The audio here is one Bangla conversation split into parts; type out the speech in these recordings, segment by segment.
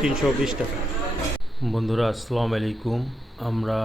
তিনশো বিশ টাকা। বন্ধুরা আসসালামু আলাইকুম। আমরা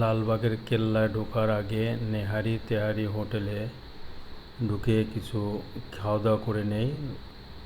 লালবাগের কেল্লায় ঢোকার আগে নেহারি তেহারি হোটেলে ঢুকে কিছু খাওয়া দাওয়া করে নেই।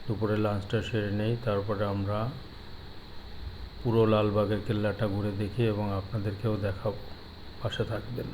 দুপুরে লাঞ্চটা সেরে নেই। তারপরে আমরা পুরো লালবাগের কেল্লাটা ঘুরে দেখি এবং আপনাদেরকেও দেখাবো। পাশে থাকবেন।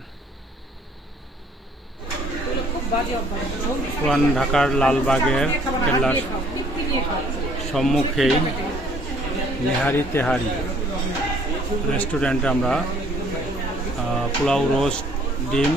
পুরান ঢাকার লালবাগের কেল্লার সম্মুখেই নেহারি তেহারি রেস্টুরেন্টে আমরা পোলাও রোস্ট, ডিম,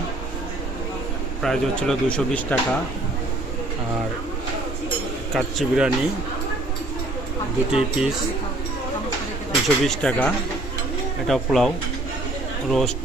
প্রাইস হচ্ছিল দুশো বিশ টাকা, আর কাচ্চি বিরিয়ানি দুটি পিস তিনশো বিশ টাকা এটা পোলাও রোস্ট,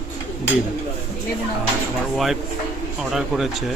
ডিম। আর আমার ওয়াইফ অর্ডার করেছে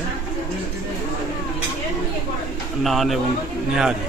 নান এবং নেহারি।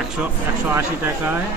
একশো একশো আশি টাকায়।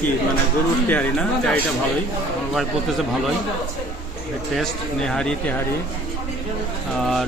কি মানে গরুর তেহারি না? তেহারিটা ভালোই। আমার ওয়াইফ বলতেছে ভালোই। টেস্ট নেহারি, তেহারি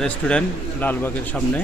রেস্টুরেন্ট লালবাগের সামনে।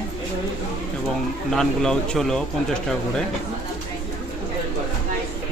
এবং নানগুলো হচ্ছে হলো পঞ্চাশ টাকা করে।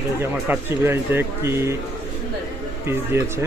দেখি আমার কাচ্চি বিরিয়ানিতে কি পিস দিয়েছে।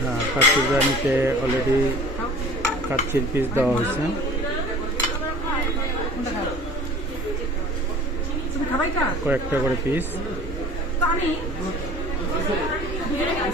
হ্যাঁ কাচ্চি বিরিয়ানিতে অলরেডি কাচ্চির পিস দেওয়া হয়েছে তুমি খাবাই কা কয়েকটা করে পিস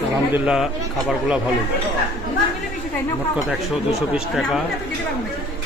আলহামদুলিল্লাহ খাবারগুলো ভালো। মোট কথা একশো দুশো বিশ টাকা।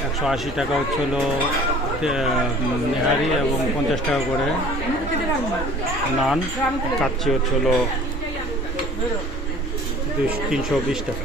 একশো আশি টাকা হচ্ছে হলো নেহারি এবং পঞ্চাশ টাকা করে। নান কাচ্চি হচ্ছে হলো দুশ- তিনশো বিশ টাকা।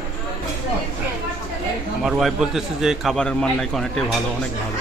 আমার ওয়াইফ বলতেছে যে খাবারের মান নাকি অনেকটাই ভালো অনেক ভালো।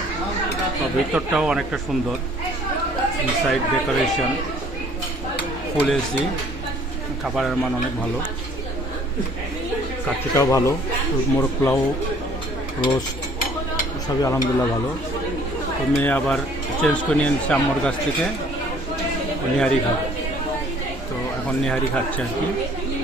তো ভিতরটাও অনেকটা সুন্দর। ইনসাইড ডেকোরেশন ফুল এসি খাবারের মান অনেক ভালো। কাচ্চিটাও ভালো। মোরগ পোলাও, রোস্ট, সবই আলহামদুলিল্লাহ ভালো। তো মেয়ে আবার চেঞ্জ করে নিয়ে নিচ্ছে আম্মুর কাছ থেকে। নিহারি খাবে তো এখন নিহারি খাচ্ছে আর কি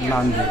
নান দিয়ে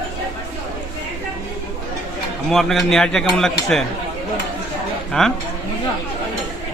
আম্মু, আপনার কাছে নিহারিটা কেমন লাগতেছে? হ্যাঁ?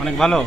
অনেক ভালো?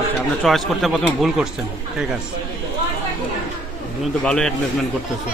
আচ্ছা আপনি চয়েস করতে প্রথমে ভুল করছেন। ঠিক আছে। তুমি তো ভালো অ্যাডভার্টাইজমেন্ট করতেছো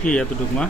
কি এতটুক, মা?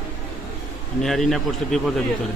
নিহারি না পড়ছে বিপদের ভিতরে।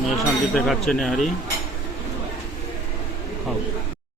মেয়ে শান্তিতে খাচ্ছে নেহারি। খাও